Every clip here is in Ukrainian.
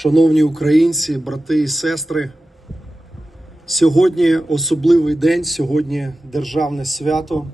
Шановні українці, брати і сестри, сьогодні особливий день, сьогодні державне свято,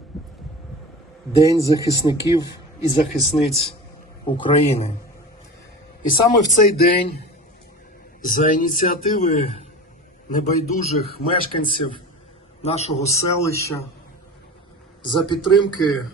День захисників і захисниць України. І саме в цей день, за ініціативи небайдужих мешканців нашого селища, за підтримки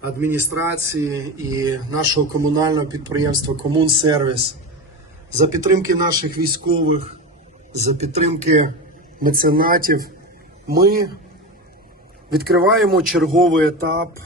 адміністрації і нашого комунального підприємства Комунсервіс, за підтримки наших військових, за підтримки меценатів, ми відкриваємо черговий етап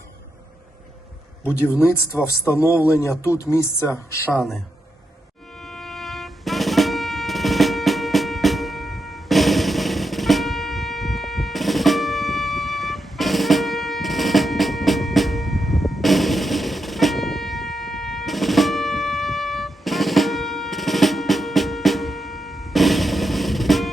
будівництва встановлення тут місця шани.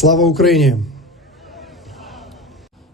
Слава Україні!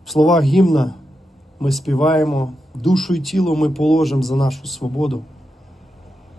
В словах гімна ми співаємо, душу і тіло ми положимо за нашу свободу,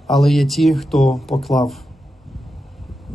але є ті, хто поклав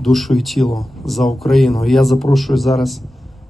душу і тіло за Україну. І я запрошую зараз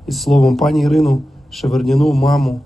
із словом пані Ірину Шеверніну, маму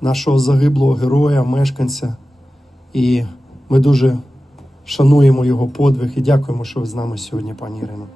нашого загиблого героя, мешканця. І ми дуже шануємо його подвиг і дякуємо, що ви з нами сьогодні, пані Ірино.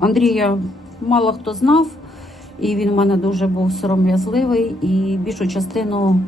Андрія мало хто знав, і він у мене дуже був сором'язливий. І більшу частину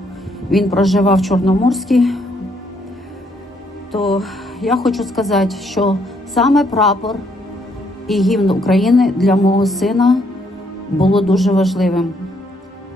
він проживав в Чорноморській. То я хочу сказати, що саме прапор і гімн України для мого сина було дуже важливим.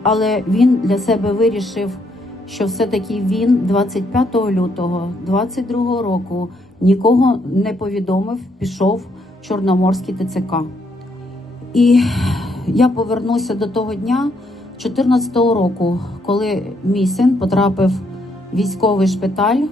Але він для себе вирішив, що все-таки він 25 лютого 22 року нікого не повідомив, пішов в Чорноморський ТЦК. І я повернуся до того дня 14-го року, коли мій син потрапив в військовий шпиталь,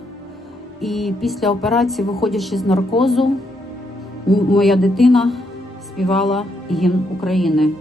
і після операції, виходячи з наркозу, моя дитина співала гімн України.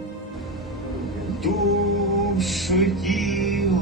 Душу тіло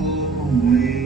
ми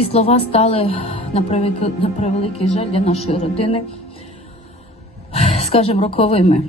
Ці слова стали на превеликий, жаль для нашої родини, скажімо, роковими.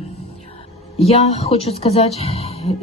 Я хочу сказати,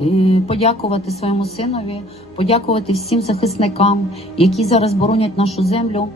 е, подякувати своєму синові, подякувати всім захисникам, які зараз боронять нашу землю,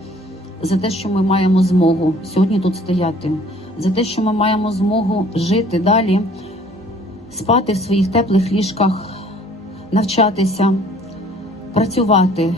за те, що ми маємо змогу сьогодні тут стояти, за те, що ми маємо змогу жити далі, спати в своїх теплих ліжках, навчатися, працювати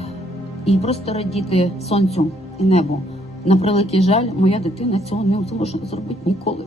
і просто радіти сонцю і небу. На превеликий жаль, моя дитина цього не зможе зробити ніколи.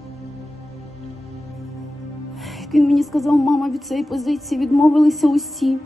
Як Він мені сказав, мама, від цієї позиції відмовилися усі.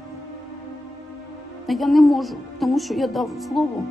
А я не можу, тому що я дав слово.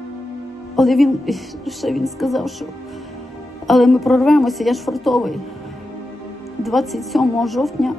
Але він ще він сказав, що але ми прорвемося, я ж фартовий. 27 жовтня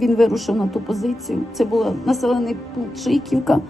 він вирушив на ту позицію. Це був населений пункт Шийківка.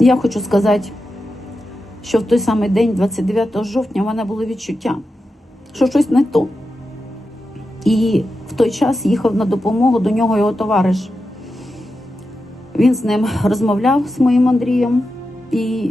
Я хочу сказати, що в той самий день, 29 жовтня, в мене було відчуття, що щось не то. І в той час їхав на допомогу до нього його товариш. Він з ним розмовляв з моїм Андрієм, і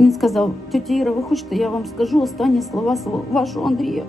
він сказав: тетя Іра, ви хочете, я вам скажу останні слова вашого Андрія.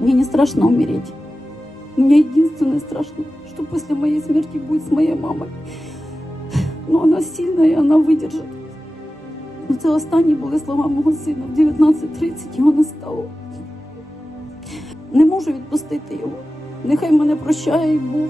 Мне не страшно умереть. Мне единственное страшно, что после моей смерти будет с моей мамой. Но она сильная, и она выдержит. Ну, Це останні були слова мого сина. В 19.30 його не стало. Не можу відпустити його. Нехай мене прощає Бог.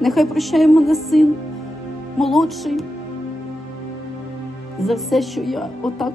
Нехай прощає мене син молодший. За все, що я отак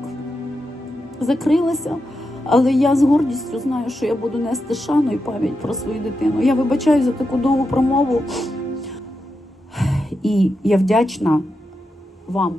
закрилася. Але я з гордістю знаю, що я буду нести шану і пам'ять про свою дитину. Я вибачаю за таку довгу промову. І я вдячна вам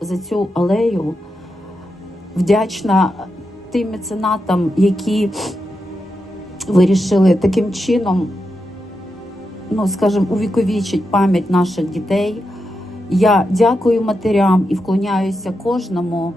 за цю алею, вдячна тим меценатам, які вирішили таким чином, ну скажімо, увіковічить пам'ять наших дітей. Я дякую матерям і вклоняюся кожному,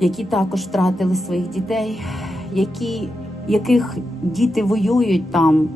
які також втратили своїх дітей, які, яких діти воюють там,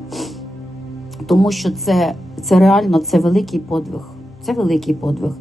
тому що це, це реально це великий подвиг. Це великий подвиг.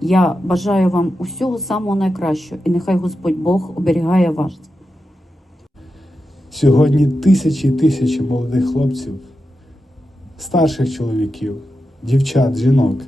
Я бажаю вам усього самого найкращого, і нехай Господь Бог оберігає вас. Сьогодні тисячі і тисячі молодих хлопців, старших чоловіків, дівчат, жінок.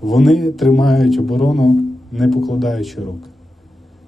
Вони тримають оборону, не покладаючи рук.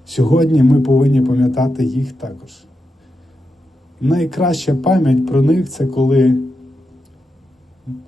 Сьогодні ми повинні пам'ятати їх також. Найкраща пам'ять про них це коли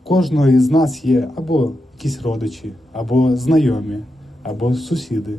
кожного із нас є або якісь родичі, або знайомі, або сусіди,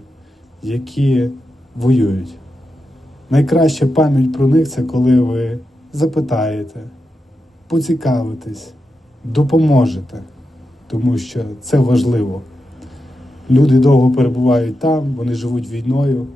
які воюють. Найкраща пам'ять про них це коли ви запитаєте, поцікавитесь, допоможете, тому що це важливо. Люди довго перебувають там, вони живуть війною.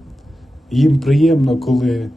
Їм приємно, коли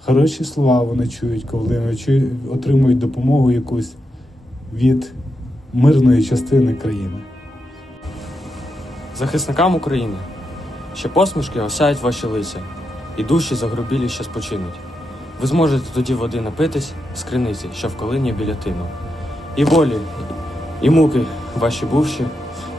хороші слова вони чують, коли вони отримують допомогу якусь від мирної частини країни. Захисникам України, ще посмішки осяють ваші лиця, і душі загрубілі ще спочинуть. Ви зможете тоді води напитись з криниці, що в колині біля тину. І болі, і муки ваші бувші,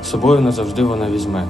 собою назавжди вона візьме.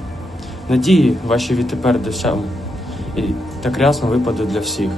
Надії ваші відтепер досягне, і так рясно випаде для всіх.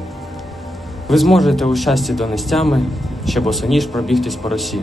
Ви зможете у щасті донестями, ще босоніж пробігтись по росі.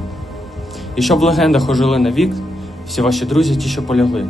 І щоб в легендах ожили навік, всі ваші друзі ті, що полягли.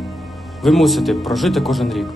Ви мусите прожити кожен рік.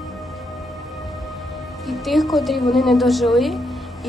І тих, котрі вони не дожили,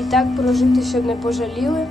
і так прожити, щоб не пожаліли.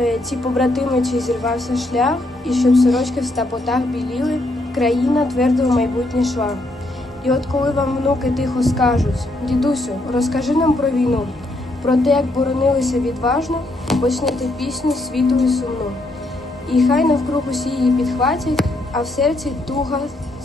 Е, Ці побратими, чи зірвався шлях, і щоб сорочки в стапотах біліли, країна твердо в майбутнє йшла. І от коли вам внуки тихо скажуть, дідусю, розкажи нам про війну, про те, як боронилися відважно, почнете пісню світу і сумну. І хай навкруг усі її підхватять, а в серці туга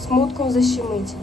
смутком защемить,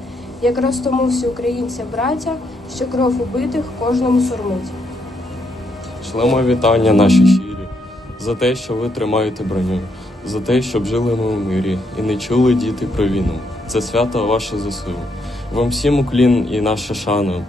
як ростому всі українця браття, що кров убитих кожному сурмить. Шлемо вітання наші щирі за те, що ви тримаєте броню, за те, щоб жили ми в мирі і не чули діти про війну. Це свято ваше ЗСУ. Вам всім уклін і наша шана.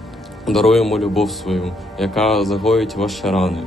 Даруємо любов свою, яка загоїть ваші рани.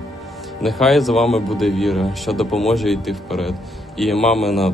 Нехай з вами буде віра, що допоможе йти вперед, і мамина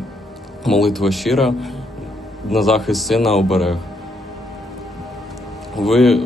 молитва щира на захист сина оберег. Ви е,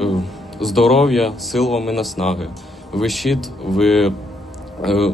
здоров'я, сил вам і наснаги. Ви щит, ви, е,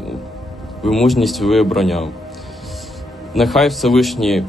ви мужність, ви броня. Нехай Всевишній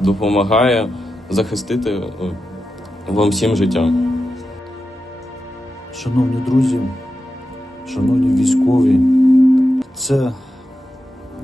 допомагає захистити е, вам всім життя. Шановні друзі, шановні військові, це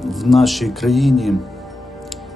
в нашій країні,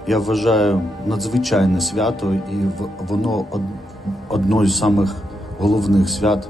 я вважаю, надзвичайне свято, і воно од- одно з самих головних свят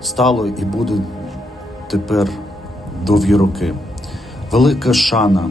стало і буде тепер довгі роки. Велика шана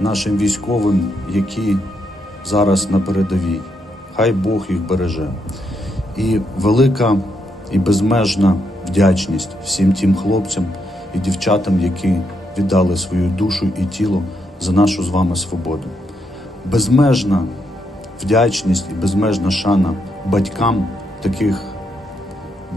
нашим військовим, які зараз на передовій. Хай Бог їх береже. І велика і безмежна вдячність всім тим хлопцям і дівчатам, які віддали свою душу і тіло за нашу з вами свободу. Безмежна вдячність і безмежна шана батькам таких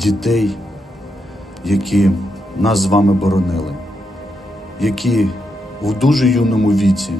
дітей, які нас з вами боронили, які у дуже юному віці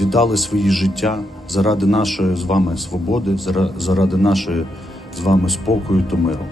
віддали свої життя заради нашої з вами свободи, заради нашої з вами спокою та миру.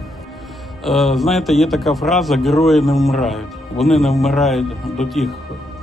Е, Знаєте, є така фраза герої не вмирають. Вони не вмирають до тих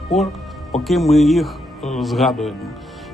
пор, поки ми їх е, згадуємо.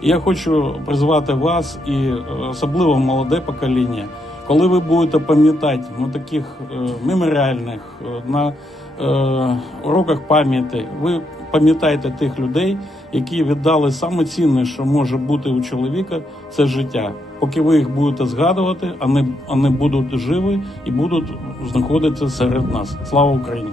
Я хочу призвати вас і е, особливо молоде покоління, коли ви будете пам'ятати на таких е, меморіальних, е, на е, уроках пам'яті, ви пам'ятаєте тих людей, які віддали саме цінне, що може бути у чоловіка, це життя. Поки ви їх будете згадувати, вони, вони будуть живі і будуть знаходитися серед нас. Слава Україні!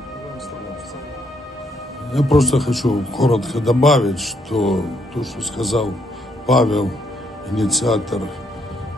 Я просто хочу коротко добавить, что то, что сказал Павел, инициатор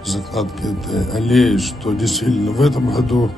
закладки этой аллеи, что действительно в этом году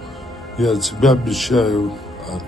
я от себя обещаю, от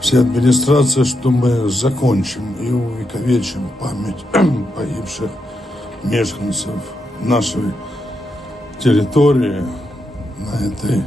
всей администрации, что мы закончим и увековечим память погибших мешканцев нашей территории на этой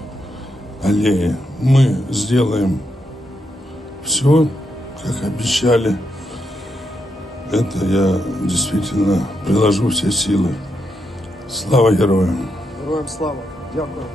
аллее. Мы сделаем все, как обещали. Это я действительно приложу все силы. Слава героям! Героям слава! Дякую.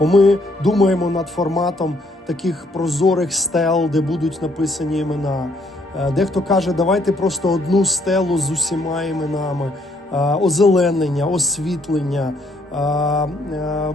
Ми думаємо над форматом таких прозорих стел, де будуть написані імена. Е, Дехто каже, давайте просто одну стелу з усіма іменами, Е, озеленення, освітлення,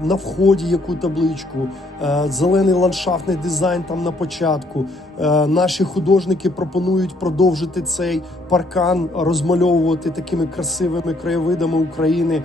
на вході яку табличку, е, зелений ландшафтний дизайн там на початку. Е, Наші художники пропонують продовжити цей паркан, розмальовувати такими красивими краєвидами України.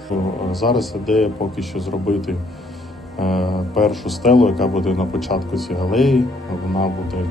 Зараз ідея поки що зробити е, першу стелу, яка буде на початку цієї алеї. Вона буде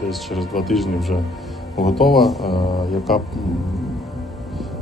десь через два тижні вже готова, е, яка,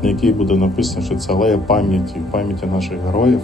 на якій буде написано, що це алея пам'яті, пам'яті наших героїв.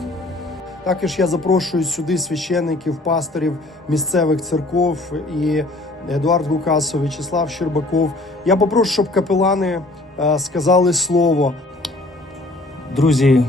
Також я запрошую сюди священників, пасторів місцевих церков і Едуард Гукасов, В'ячеслав Щербаков. Я попрошу, щоб капелани е, сказали слово. Друзі,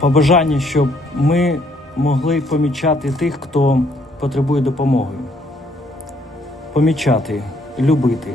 побажання, щоб ми могли помічати тих, хто потребує допомоги. Помічати, любити,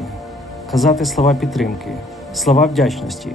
казати слова підтримки, слова вдячності.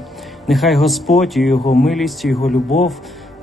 Нехай Господь і Його милість, і Його любов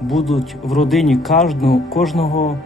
будуть в родині кожного, кожного,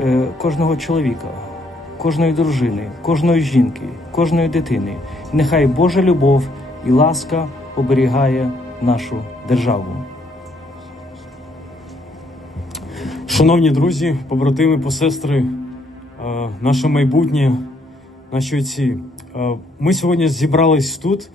е, кожного чоловіка, кожної дружини, кожної жінки, кожної дитини. Нехай Божа любов і ласка оберігає нашу державу. Шановні друзі, побратими, посестри, е, наше майбутнє, наші отці. е, Ми сьогодні зібрались тут,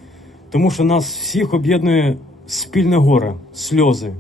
тому що нас всіх об'єднує спільне горе, сльози,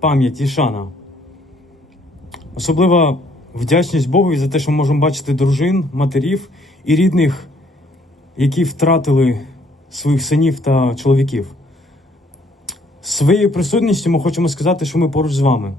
пам'ять і шана. Особлива вдячність Богові за те, що ми можемо бачити дружин, матерів і рідних, які втратили своїх синів та чоловіків. Своєю присутністю ми хочемо сказати, що ми поруч з вами.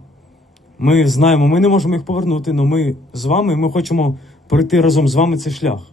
Ми знаємо, ми не можемо їх повернути, але ми з вами, і ми хочемо пройти разом з вами цей шлях.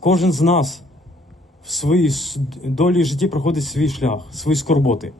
Кожен з нас в своїй долі житті проходить свій шлях, свої скорботи.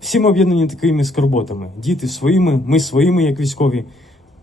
Всі ми об'єднані такими скорботами. Діти своїми, ми своїми, як військові,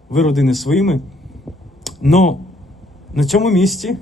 ви родини своїми. Но на цьому місці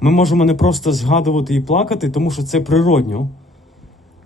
ми можемо не просто згадувати і плакати, тому що це природньо.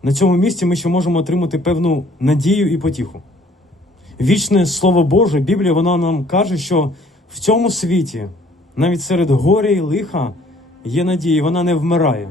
На цьому місці ми ще можемо отримати певну надію і потіху. Вічне Слово Боже, Біблія, вона нам каже, що в цьому світі, навіть серед горя і лиха, є надія, вона не вмирає.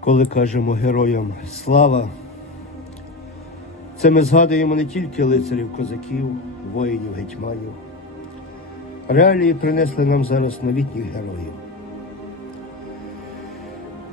коли кажемо героям слава, Це ми згадуємо не тільки лицарів козаків, воїнів, гетьманів. Реалії принесли нам зараз новітніх героїв.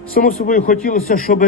Само собою хотілося, щоб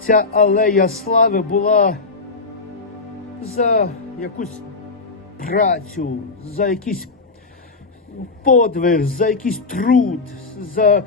ця алея слави була за якусь працю, за якийсь подвиг, за якийсь труд, за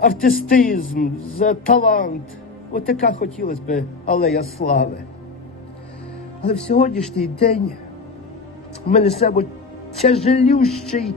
артистизм, за талант. От така хотілося б алея слави. Але в сьогоднішній день ми несемо тяжелющий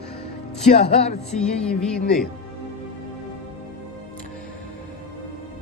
тягар цієї війни.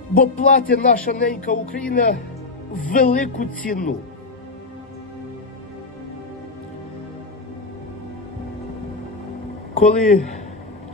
Бо платить наша ненька Україна велику ціну. Коли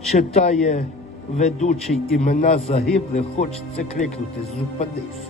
читає ведучий імена загиблих, хочеться крикнути зупинись.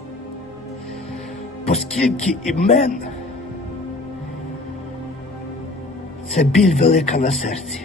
Оскільки імен це біль велика на серці.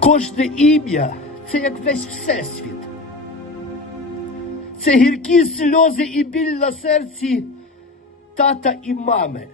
Кожне ім'я це як весь всесвіт. Це гіркі сльози і біль на серці тата і мами.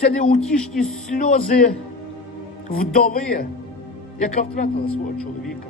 Це неутішні сльози вдови, яка втратила свого чоловіка.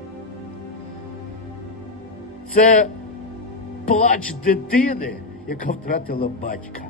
Це плач дитини, яка втратила батька.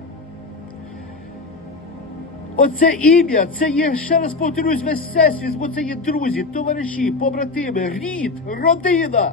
Оце ім'я, це є, ще раз повторюсь, весь всесвіт, бо це є друзі, товариші, побратими, рід, родина,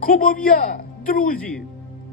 кумов'я, друзі,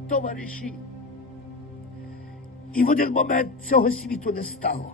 товариші. І в один момент цього світу не стало.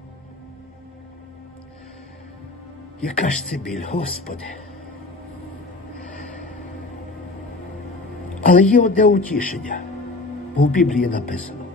Яка ж це біль, Господи? Але є одне утішення, бо в Біблії написано.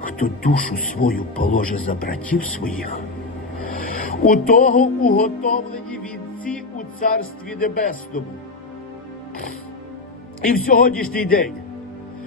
Хто душу свою положить за братів своїх, у того уготовлені вінці у Царстві Небесному. І в сьогоднішній день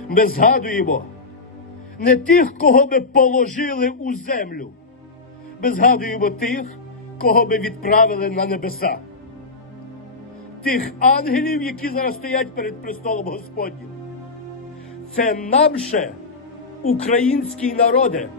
ми згадуємо не тих, кого ми положили у землю. Ми згадуємо тих, кого ми відправили на небеса. Тих ангелів, які зараз стоять перед престолом Господнім. Це нам ще, український народе,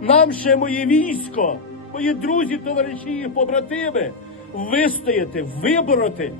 нам ще моє військо, мої друзі, товариші і побратими, вистояти, вибороти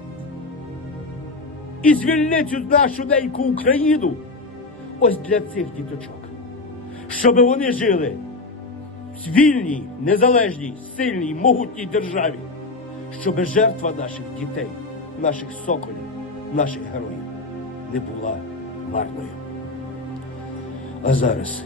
і звільнити нашу неньку Україну ось для цих діточок, щоб вони жили в вільній, незалежній, сильній, могутній державі, щоб жертва наших дітей, наших соколів, наших героїв не була марною. А зараз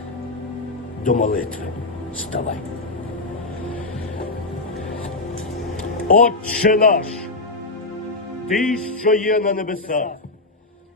до молитви ставай. Отче наш, ти, що є на небесах,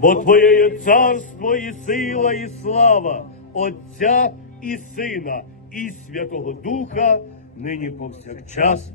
Бо Твоє є царство і сила, і слава Отця і Сина, і Святого Духа, нині повсякчас,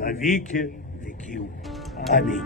на віки віків. Амінь.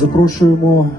Запрошуємо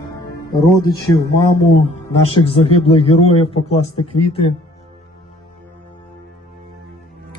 родичів, маму наших загиблих героїв покласти квіти.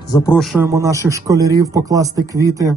Запрошуємо наших школярів покласти квіти.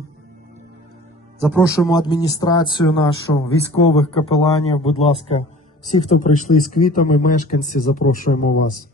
Запрошуємо адміністрацію нашу, військових капеланів, будь ласка, всі, хто прийшли з квітами, мешканці, запрошуємо вас.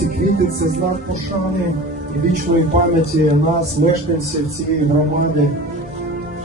Ці квіти це знак пошани і вічної пам'яті нас, мешканців цієї громади,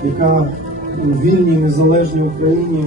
яка у вільній незалежній Україні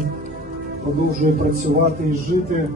продовжує працювати і жити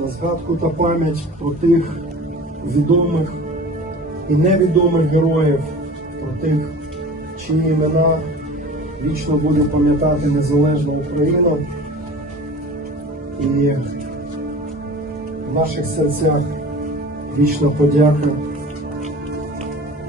на згадку та пам'ять про тих відомих і невідомих героїв, про тих, чиї імена вічно буде пам'ятати незалежну Україну. І в наших серцях вічна подяка.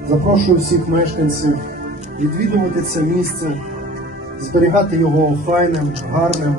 Запрошую всіх мешканців відвідувати це місце, зберігати його охайним, гарним,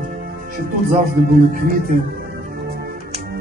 щоб тут завжди були квіти,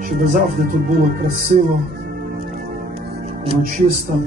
щоб завжди тут було красиво, урочисто.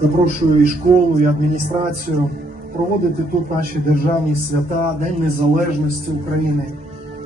Запрошую і школу, і адміністрацію проводити тут наші державні свята, День Незалежності України,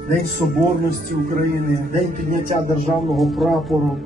День Соборності України, День підняття державного прапору,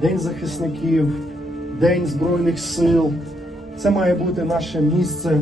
День захисників, День Збройних сил. Це має бути наше місце,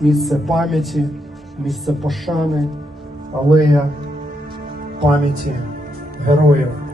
місце пам'яті, місце пошани, алея пам'яті героїв.